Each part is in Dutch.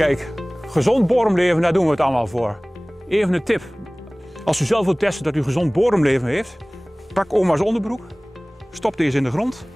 Kijk, gezond bodemleven, daar doen we het allemaal voor. Even een tip. Als u zelf wilt testen dat u gezond bodemleven heeft, pak oma's onderbroek, stop deze in de grond.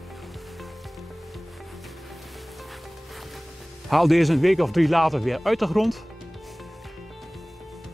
Haal deze een week of drie later weer uit de grond.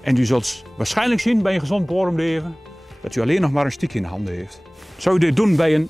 En u zult waarschijnlijk zien bij een gezond bodemleven dat u alleen nog maar een stiek in de handen heeft. Zou u dit doen bij een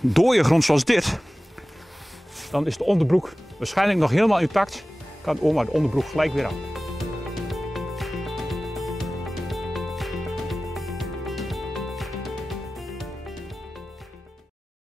dode grond zoals dit, dan is de onderbroek waarschijnlijk nog helemaal intact. Kan oma de onderbroek gelijk weer aan.